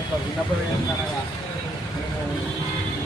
యొక్క విన్నపం ఏంటనగా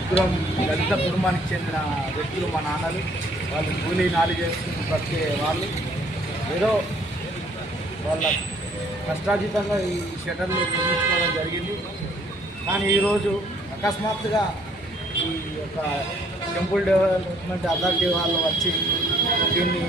ఇద్దరం దళిత కుటుంబానికి చెందిన వ్యక్తులు మా నాన్నలు. వాళ్ళు కూలీ నాలి చేసుకుని బతికే వాళ్ళు. ఏదో వాళ్ళ కష్టాజీతంగా ఈ షటర్లు నిర్మించుకోవడం జరిగింది. కానీ ఈరోజు అకస్మాత్తుగా ఈ యొక్క టెంపుల్ డెవలప్మెంట్ అథారిటీ వాళ్ళు వచ్చి దీన్ని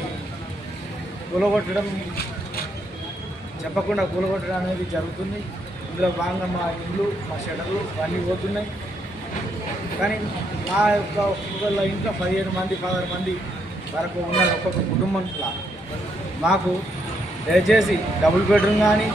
కూలగొట్టడం చెప్పకుండా కూలగొట్టడం అనేది జరుగుతుంది. ఇందులో భాగంగా మా ఇండ్లు మా షటర్లు అన్నీ పోతున్నాయి. కానీ మా యొక్క ఒక్కొక్కళ్ళ ఇంట్లో పదిహేను మంది పదహారు మంది వరకు ఉన్న ఒక్కొక్క కుటుంబంలో మాకు దయచేసి డబుల్ బెడ్రూమ్ కానీ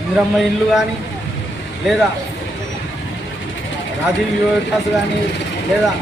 ఇందిరమ్మ ఇల్లు కానీ లేదా రాజీవ్ యువకాస్ కానీ లేదా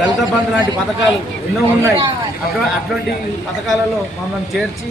దళిత బంధు లాంటి పథకాలు ఎన్నో ఉన్నాయి. అటు అటువంటి పథకాలలో మమ్మల్ని చేర్చి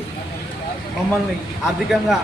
మమ్మల్ని ఆర్థికంగా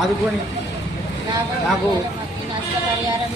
ఆదుకొని నాకు నష్టపరిహారం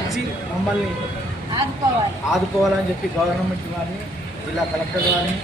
ఇచ్చి మమ్మల్ని ఆదుకోవాలి. ఆదుకోవాలని చెప్పి గవర్నమెంట్ గారిని జిల్లా కలెక్టర్ గారిని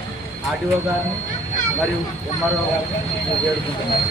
ఆర్డీఓ గారిని మరియు ఎంఆర్ఓ గారిని నేను వేడుకుంటున్నాను.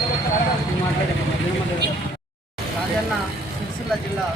రాజన్న సిరిసిల్ల జిల్లా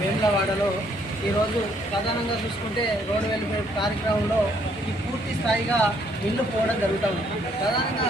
వేములవాడలో ఈరోజు ప్రధానంగా చూసుకుంటే రోడ్డు వెల్ఫేర్ కార్యక్రమంలో పూర్తి స్థాయిగా ఇల్లు పోవడం జరుగుతుంది ప్రధానంగా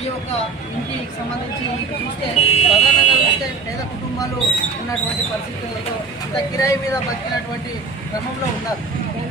ఈ యొక్క ఇంటికి సంబంధించి చూస్తే ప్రధానంగా చూస్తే పేద కుటుంబాలు ఉన్నటువంటి పరిస్థితులతో ఇంత కిరాయి మీద బతికినటువంటి క్రమంలో ఉన్నారు.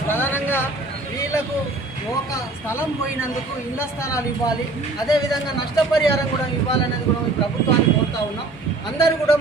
ప్రధానంగా వీళ్ళకు ఒక స్థలం పోయినందుకు ఇళ్ళ స్థలాలు ఇవ్వాలి. అదేవిధంగా నష్టపరిహారం కూడా ఇవ్వాలనేది కూడా ఈ ప్రభుత్వాన్ని కోరుతా ఉన్నాం. అందరూ కూడా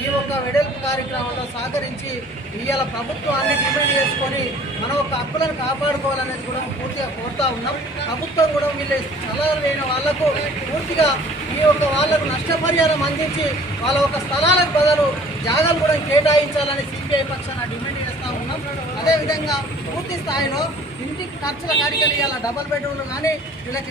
ఈ యొక్క వెడల్పు కార్యక్రమంలో సహకరించి ఇవాళ ప్రభుత్వాన్ని డిమాండ్ చేసుకొని మన ఒక హక్కులను కాపాడుకోవాలనేది కూడా పూర్తిగా కోరుతా ఉన్నాం. ప్రభుత్వం కూడా వీళ్ళ సలహాలు లేని వాళ్ళకు పూర్తిగా ఈ యొక్క వాళ్ళకు నష్టపరిహారం అందించి వాళ్ళ ఒక స్థలాలకు బదులు జాగాలు కూడా కేటాయించాలని సిపిఐ పక్షాన డిమాండ్ చేస్తూ ఉన్నాం. అదేవిధంగా పూర్తి స్థాయిలో ఇంటికి ఖర్చుల కాడికలు ఇవాళ డబల్ బెడ్రూమ్లు కానీ వీళ్ళకి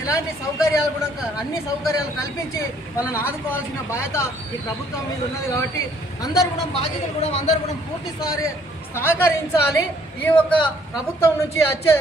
ఎలాంటి సౌకర్యాలు కూడా అన్ని సౌకర్యాలు కల్పించి వాళ్ళని ఆదుకోవాల్సిన బాధ్యత ఈ ప్రభుత్వం మీద ఉన్నది కాబట్టి అందరూ కూడా బాధ్యతలు కూడా అందరూ కూడా పూర్తి స్థాయి సహకరించాలి. ఈ యొక్క ప్రభుత్వం నుంచి వచ్చే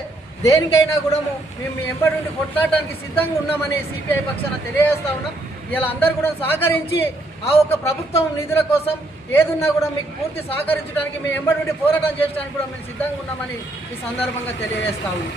దేనికైనా కూడా మేము ఎంబడి నుండి కొట్లాడటానికి సిద్ధంగా ఉన్నామని సిపిఐ పక్షాన తెలియజేస్తా ఉన్నాం. ఇలా అందరూ కూడా సహకరించి ఆ ఒక్క ప్రభుత్వం నిధుల కోసం ఏదున్నా కూడా మీకు పూర్తి సహకరించడానికి మేము ఎంబడి నుండి పోరాటం చేయడానికి కూడా మేము సిద్ధంగా ఉన్నామని ఈ సందర్భంగా తెలియజేస్తా ఉన్నాం.